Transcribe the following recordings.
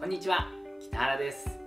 こんにちは北原です、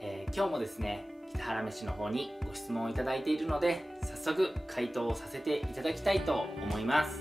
えー今日もですね北原宛の方にご質問をいただいているので早速回答をさせていただきたいと思います、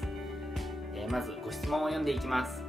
えーまずご質問を読んでいきます。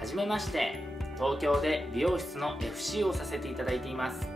はじめまして東京で美容室の FC をさせていただいています。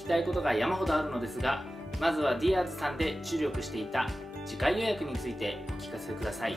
聞きたいことが山ほどあるのですがまずはディアーズさんで注力していた次回予約についてお聞かせください。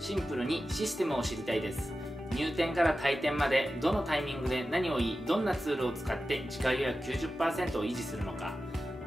シンプルにシステムを知りたいです。入店から退店までどのタイミングで何を言いどんなツールを使って次回予約90%を維持するのか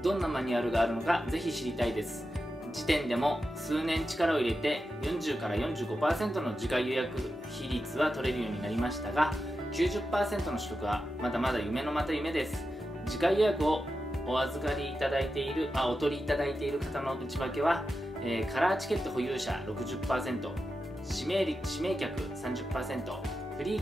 どんなマニュアルがあるのかぜひ知りたいです。時点でも数年力を入れて40から45%の次回予約比率は取れるようになりましたが90%の取得はまだまだ夢のまた夢です。次回予約をお預かりいただいているあお取りいただいている方の内訳は、えーカラーチケット保有者60%指名指名客30%フリー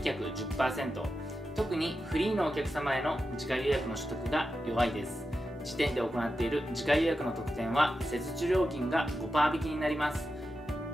客10%特にフリーのお客様への次回予約の取得が弱いです。自店で行っている次回予約の特典は施術料金が5%引きになります。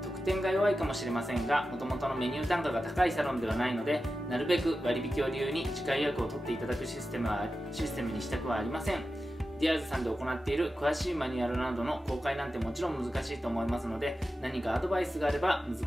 特典が弱いかもしれませんがもともとのメニュー単価が高いサロンではないのでなるべく割引を理由に次回予約を取っていただくシステムはシステムにしたくはありません。ディアーズさんで行っている詳しいマニュアルなどの公開なんてもちろん難しいと思いますので何かアドバイスがあれば難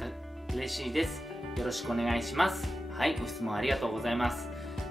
嬉しいです。よろしくお願いします。はいご質問ありがとうございます。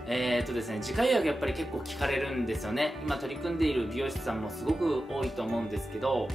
えー、っとですね次回予約やっぱり結構聞かれるんですよね。今取り組んでいる美容師さんもすごく多いと思うんですけど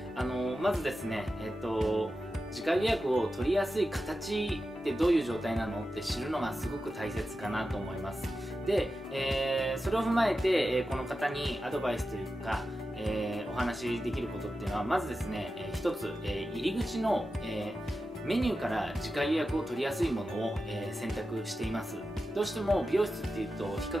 あのまずですねえっと次回予約を取りやすい形ってどういう状態なのって知るのがすごく大切かなと思います。で、えーそれを踏まえて、えーこの方にアドバイスというか、えーお話しできることっていうのはまずですね、えー一つ、えー入り口の、えーメニューから次回予約を取りやすいものを、え選択しています。どうしても美容室っていうと比較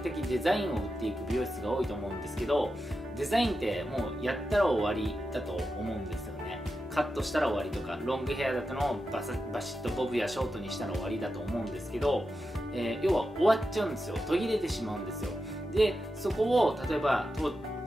的デザインを売っていく美容室が多いと思うんですけどデザインってもうやったら終わりだと思うんですよね。カットしたら終わりとかロングヘアだったのバサバシッとボブやショートにしたら終わりだと思うんですけど、えー要は終わっちゃうんですよ。途切れてしまうんですよ。でそこを例えば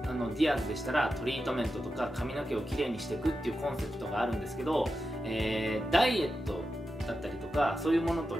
あのディアーズでしたらトリートメントとか髪の毛をきれいにしていくっていうコンセプトがあるんですけど、えーダイエットだったりとかそういうものと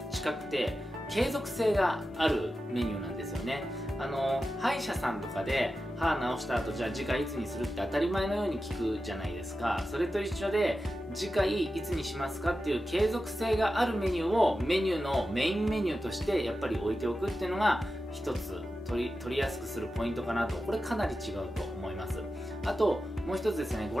近くて継続性があるメニューなんですよね。あの歯医者さんとかで歯直した後じゃあ次回いつにするって当たり前のように聞くじゃないですか。それと一緒で次回いつにしますかっていう継続性があるメニューをメニューのメインメニューとしてやっぱり置いておくっていうのが一つ取り取りやすくするポイントかなと。これかなり違うと思います。あともう一つですね。ご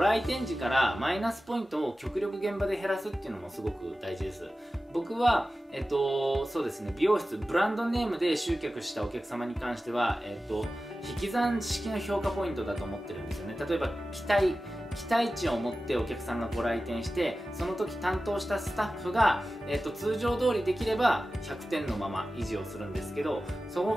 来店時からマイナスポイントを極力現場で減らすっていうのもすごく大事です。僕はえっとそうですね。美容室ブランドネームで集客したお客様に関してはえっと引き算式の評価ポイントだと思ってるんですよね。例えば期待期待値を持ってお客さんがご来店してその時担当したスタッフが、えっと通常通りできれば100点のまま維持をするんですけどそこ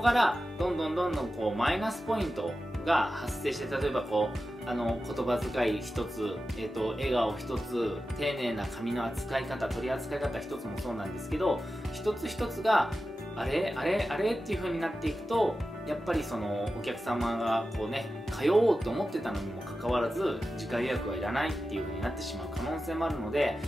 からどんどんどんどんこうマイナスポイントが発生して例えばこうあの言葉遣い一つ、えっと笑顔一つ丁寧な髪の扱い方取り扱い方一つもそうなんですけど一つ一つがあれあれあれっていう風になっていくとやっぱりそのお客様がこうね通おうと思ってたのにもかかわらず次回予約はいらないっていう風になってしまう可能性もあるので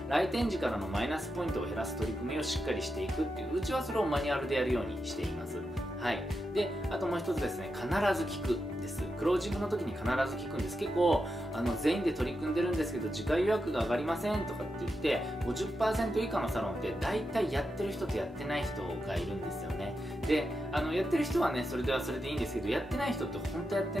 来店時からのマイナスポイントを減らす取り組みをしっかりしていくっていううちはそれをマニュアルでやるようにしています。はい。であともう一つですね必ず聞くです。クロージングの時に必ず聞くんです。結構あの全員で取り組んでるんですけど次回予約が上がりませんとかって言って50%以下のサロンって大体やってる人とやってない人がいるんですよね。であのやってる人はねそれではそれでいいんですけどやってない人って本当やって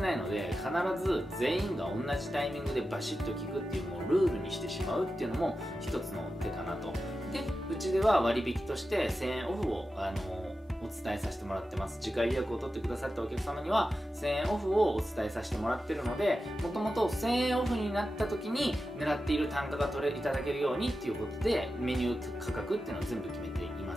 ないので必ず全員が同じタイミングでバシッと聞くっていうもうルールにしてしまうっていうのも一つの手かなと。でうちでは割引として1000円オフをあのお伝えさせてもらってます。次回予約を取ってくださったお客様には1000円オフをお伝えさせてもらってるのでもともと1000円オフになった時に狙っている単価が取れいただけるようにっていうことでメニュー価格っていうのを全部決めていま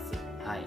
す。はい。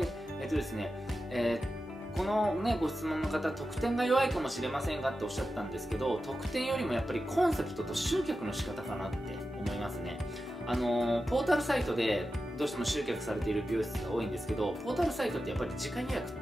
でえっとですねえーこのねご質問の方得点が弱いかもしれませんがっておっしゃったんですけど得点よりもやっぱりコンセプトと集客の仕方かなって思いますね。あのポータルサイトでどうしても集客されている美容室が多いんですけどポータルサイトってやっぱり時間予約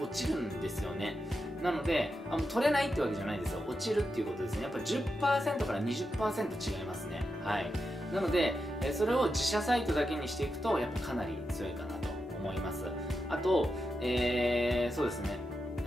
落ちるんですよね。なのであの取れないってわけじゃないですよ。落ちるっていうことですね。やっぱり10%から20%違いますね。はい。なのでそれを自社サイトだけにしていくとやっぱかなり強いかなと思います。あと、えー、そうですね。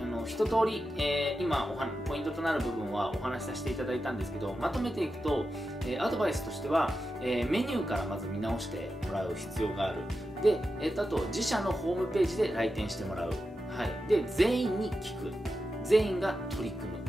あの一通り、えー、今おはポイントとなる部分はお話しさせていただいたんですけどまとめていくと、えー、アドバイスとしては、えー、メニューからまず見直してもらう必要がある。で、えー、あと自社のホームページで来店してもらう、はい、で全員に聞く。全員が取り組む。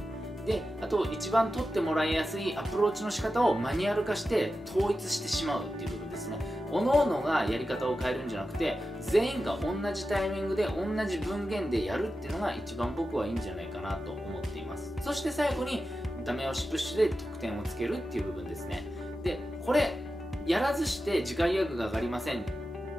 であと一番取ってもらいやすいアプローチの仕方をマニュアル化して統一してしまうっていう部分ですね。各々がやり方を変えるんじゃなくて全員が同じタイミングで同じ文言でやるっていうのが一番僕はいいんじゃないかなと思っています。そして最後にダメ押しプッシュで得点をつけるっていう部分ですね。でこれやらずして次回予約が上がりませんって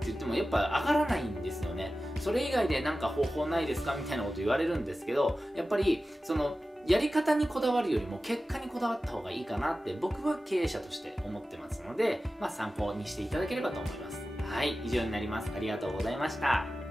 言ってもやっぱ上がらないんですよね。それ以外で何か方法ないですかみたいなこと言われるんですけどやっぱりそのやり方にこだわるよりも結果にこだわった方がいいかなって僕は経営者として思ってますので、まあ、参考にしていただければと思います。はい以上になります。ありがとうございました。